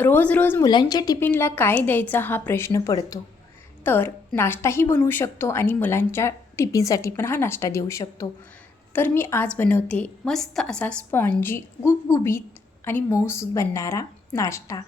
रोज रोज मुलांच्या टिफिनला काय द्यायचा हा प्रश्न पडतो. तर नाश्ताही बनवू शकतो आणि मुलांच्या टिफिनसाठी पण हा नाश्ता देऊ शकतो. तर मी आज बनवते मस्त असा स्पॉन्जी गुबगुबीत आणि मऊसूद बनणारा नाश्ता.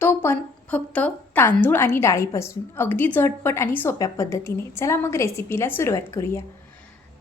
तो पण फक्त तांदूळ आणि डाळीपासून. अगदी झटपट आणि सोप्या पद्धतीने. चला मग रेसिपीला सुरुवात करूया.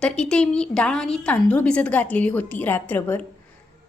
तर इथे मी डाळ आणि तांदूळ भिजत घातलेली होती रात्रभर.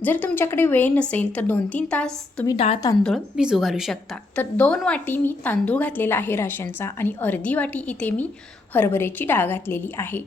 जर तुमच्याकडे वेळ नसेल तर दोन तीन तास तुम्ही डाळ तांदूळ भिजू घालू शकता. तर दोन वाटी मी तांदूळ घातलेला आहे राशनचा आणि अर्धी वाटी इथे मी हरभऱ्याची डाळ घातलेली आहे.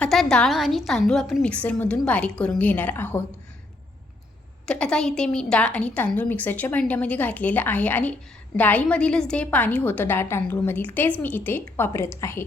आता डाळ आणि तांदूळ आपण मिक्सरमधून बारीक करून घेणार आहोत. तर आता इथे मी डाळ आणि तांदूळ मिक्सरच्या भांड्यामध्ये घातलेलं आहे आणि डाळीमधीलच जे पाणी होतं डाळ तांदूळमधील तेच मी इथे वापरत आहे.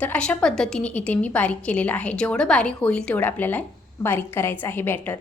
तर अशा पद्धतीने इथे मी बारीक केलेलं आहे. जेवढं बारीक होईल तेवढं आपल्याला बारीक करायचं आहे बॅटर.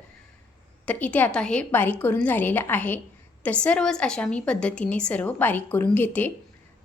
तर इथे आता हे बारीक करून झालेलं आहे. तर सर्वच अशा मी पद्धतीने सर्व बारीक करून घेते.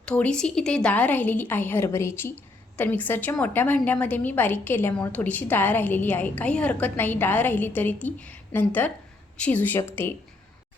थोडीशी इथे डाळ राहिलेली आहे हरभऱ्याची. तर मिक्सरच्या मोठ्या भांड्यामध्ये मी बारीक केल्यामुळं थोडीशी डाळ राहिलेली आहे. काही हरकत नाही डाळ राहिली तरी ती नंतर शिजू शकते.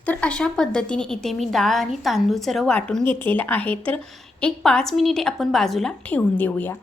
तर अशा पद्धतीने इथे मी डाळ आणि तांदूळ सर्व वाटून घेतलेलं आहे. तर एक पाच मिनिटे आपण बाजूला ठेवून देऊया.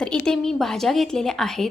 तर इथे मी भाज्या घेतलेल्या आहेत.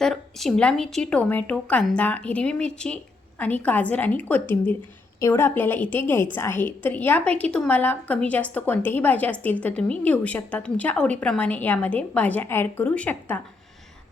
तर शिमला मिरची टोमॅटो कांदा हिरवी मिरची आणि गाजर आणि कोथिंबीर एवढं आपल्याला इथे घ्यायचं आहे. तर यापैकी तुम्हाला कमी जास्त कोणत्याही भाज्या असतील तर तुम्ही घेऊ शकता. तुमच्या आवडीप्रमाणे यामध्ये भाज्या ॲड करू शकता.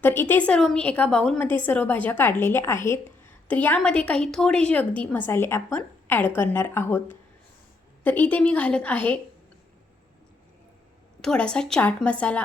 तर इथे सर्व मी एका बाऊलमध्ये सर्व भाज्या काढलेल्या आहेत. तर यामध्ये काही थोडेसे अगदी मसाले आपण ॲड करणार आहोत. तर इथे मी घालत आहे थोडासा चाट मसाला.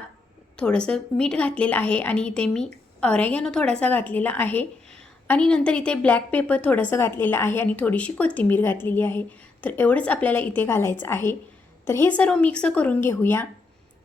थोडंसं मीठ घातलेलं आहे आणि इथे मी ऑरेगॅनो थोडासा घातलेला आहे. आणि नंतर इथे ब्लॅक पेपर थोडंसं घातलेलं आहे आणि थोडीशी कोथिंबीर घातलेली आहे. तर एवढंच आपल्याला इथे घालायचं आहे. तर हे सर्व मिक्स करून घेऊया.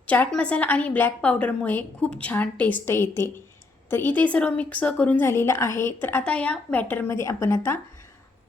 चाट मसाला आणि ब्लॅक पावडरमुळे खूप छान टेस्ट येते. तर इथे सर्व मिक्स करून झालेलं आहे. तर आता या बॅटरमध्ये आपण आता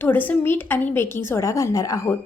थोडंसं मीठ आणि बेकिंग सोडा घालणार आहोत.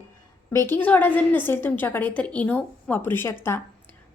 बेकिंग सोडा जर नसेल तुमच्याकडे तर इनो वापरू शकता.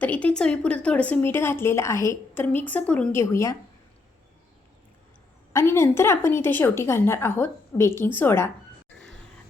तर इथे चवीपुरतं थोडंसं मीठ घातलेलं आहे. तर मिक्स करून घेऊया. आणि नंतर आपण इथे शेवटी घालणार आहोत बेकिंग सोडा.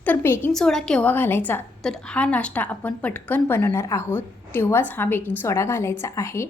तर बेकिंग सोडा केव्हा घालायचा? तर हा नाश्ता आपण पटकन बनवणार आहोत. तेव्हाच हा बेकिंग सोडा घालायचा आहे.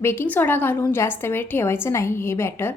बेकिंग सोडा घालून जास्त वेळ ठेवायचं नाही हे बॅटर.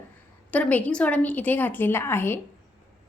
तर बेकिंग सोडा मी इथे घातलेला आहे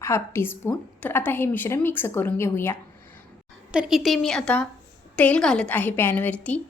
हाफ टीस्पून. तर आता हे मिश्रण मिक्स करून घेऊया. तर इथे मी आता तेल घालत आहे पॅनवरती.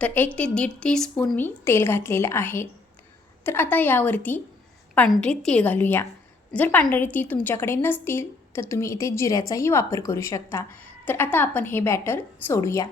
तर एक ते दीड टीस्पून मी तेल घातलेलं आहे. तर आता यावरती पांढरी तीळ घालूया. जर पांढरी तीळ तुमच्याकडे नसतील तर तुम्ही इथे जिऱ्याचाही वापर करू शकता. तर आता आपण हे बॅटर सोडूया.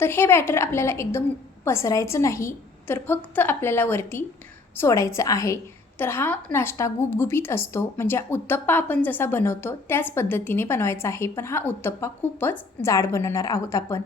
तर हे बॅटर आपल्याला एकदम पसरायचं नाही तर फक्त आपल्याला वरती सोडायचं आहे. तर हा नाश्ता गुबगुबीत असतो. म्हणजे उत्तप्पा आपण जसा बनवतो त्याच पद्धतीने बनवायचा आहे. पण हा उत्तप्पा खूपच जाड बनवणार आहोत आपण.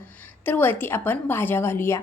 तर वरती आपण भाज्या घालूया.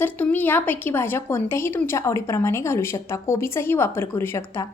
तर तुम्ही यापैकी भाज्या कोणत्याही तुमच्या आवडीप्रमाणे घालू शकता. कोबीचाही वापर करू शकता.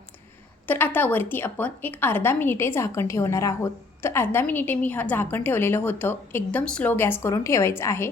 तर आता वरती आपण एक अर्धा मिनिटे झाकण ठेवणार आहोत. तर अर्धा मिनिटे मी हा झाकण ठेवलेलं होतं. एकदम स्लो गॅस करून ठेवायचं आहे.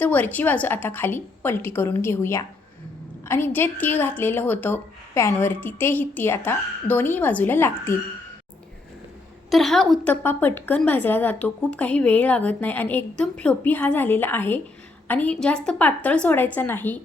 तर वरची बाजू आता खाली पलटी करून घेऊया. आणि जे तीळ घातलेलं होतं पॅनवरती तेही तीळ आता दोन्ही बाजूला लागतील. तर हा उत्तप्पा पटकन भाजला जातो. खूप काही वेळ लागत नाही आणि एकदम फ्लोपी हा झालेला आहे. आणि जास्त पातळ सोडायचा नाही.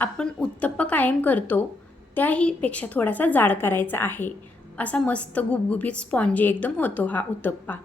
आपण उत्तप्पा कायम करतो त्याहीपेक्षा थोडासा जाड करायचा आहे. असा मस्त गुबगुबीत स्पॉन्जी एकदम होतो हा उत्तप्पा.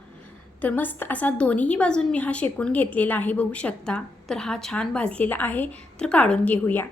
तर मस्त असा दोन्हीही बाजून मी हा शेकून घेतलेला आहे बघू शकता. तर हा छान भाजलेला आहे तर काढून घेऊया.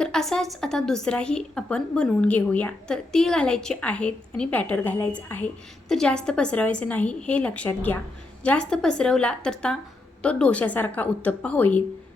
तर असाच आता दुसराही आपण बनवून घेऊया. तर तीळ घालायचे आहेत आणि बॅटर घालायचं आहे. तर जास्त पसरवायचं नाही हे लक्षात घ्या. जास्त पसरवला तर ता तो डोशासारखा उत्तप्पा होईल.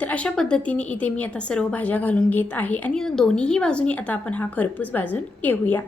तर अशा पद्धतीने इथे मी आता सर्व भाज्या घालून घेत आहे आणि दोन्हीही बाजूनी आता आपण हा खरपूस भाजून घेऊया.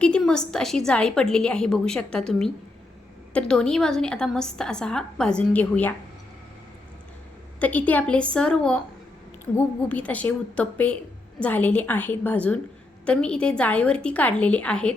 किती मस्त अशी जाळी पडलेली आहे बघू शकता तुम्ही. तर दोन्ही बाजूने आता मस्त असा हा भाजून घेऊया. तर इथे आपले सर्व गुबगुबीत असे उत्तप्पे झालेले आहेत भाजून. तर मी इथे जाळीवरती काढलेले आहेत.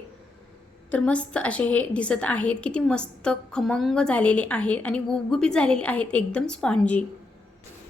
तर मस्त असे हे दिसत आहेत. किती मस्त खमंग झालेले आहेत आणि गुबगुबीत झालेले आहेत एकदम स्पॉन्जी.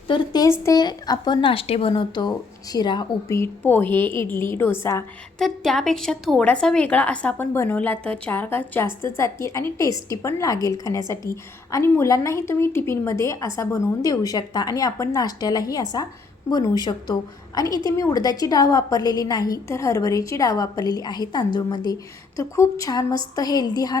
तर तेच ते आपण नाश्ते बनवतो. शिरा उपीट पोहे इडली डोसा. तर त्यापेक्षा थोडासा वेगळा असा आपण बनवला तर चार का जास्त जातील आणि टेस्टी पण लागेल खाण्यासाठी. आणि मुलांनाही तुम्ही टिफिनमध्ये असा बनवून देऊ शकता आणि आपण नाश्त्यालाही असा बनवू शकतो. आणि इथे मी उडदाची डाळ वापरलेली नाही तर हरभऱ्याची डाळ वापरलेली आहे तांदूळमध्ये. तर खूप छान मस्त हेल्दी हा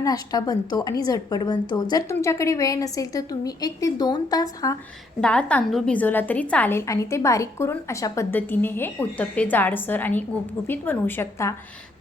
नाश्ता बनतो आणि झटपट बनतो. जर तुमच्याकडे वेळ नसेल तर तुम्ही एक ते दोन तास हा डाळ तांदूळ भिजवला तरी चालेल आणि ते बारीक करून अशा पद्धतीने हे उत्तप्पे जाडसर आणि गुपगुपीत बनवू शकता.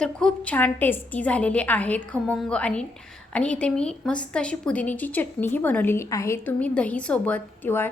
तर खूप छान टेस्टी झालेले आहेत खमंग आणि आणि इथे मी मस्त अशी पुदिन्याची चटणीही बनवलेली आहे. तुम्ही दहीसोबत किंवा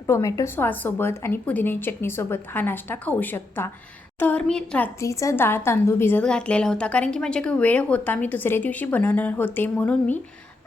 टोमॅटो सॉससोबत आणि पुदिन्याची चटणीसोबत हा नाश्ता खाऊ शकता. तर मी रात्रीचा डाळ तांदूळ भिजत घातलेला होता कारण की माझ्याकडे वेळ होता मी दुसऱ्या दिवशी बनवणार होते म्हणून मी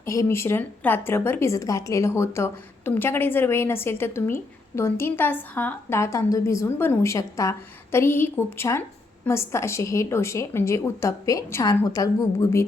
हे मिश्रण रात्रभर भिजत घातलेलं होतं. तुमच्याकडे जर वेळ नसेल तर तुम्ही दोन तीन तास हा डाळ तांदूळ भिजून बनवू शकता. तरीही खूप छान मस्त असे हे डोसे म्हणजे उत्तप्पे छान होतात गुबगुबीत.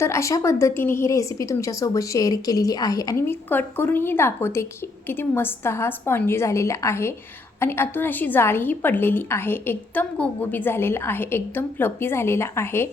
तर अशा पद्धतीने ही रेसिपी तुमच्यासोबत शेअर केलेली आहे. आणि मी कट करूनही दाखवते की किती मस्त हा स्पॉन्जी झालेला आहे. आणि आतून अशी जाळीही पडलेली आहे. एकदम गुबगुबी झालेला आहे. एकदम फ्लपी झालेला आहे.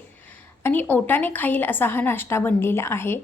आणि ओटाने खाईल असा हा नाश्ता बनलेला आहे.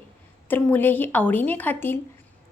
तर मुलेही आवडीने खातील.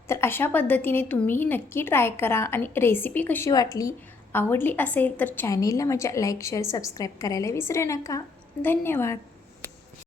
तर अशा पद्धतीने तुम्हीही नक्की ट्राय करा. आणि रेसिपी कशी वाटली आवडली असेल तर चॅनेलला माझ्या लाईक शेअर सबस्क्राईब करायला विसरू नका. धन्यवाद.